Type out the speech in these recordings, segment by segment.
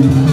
Hey!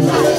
Hallelujah.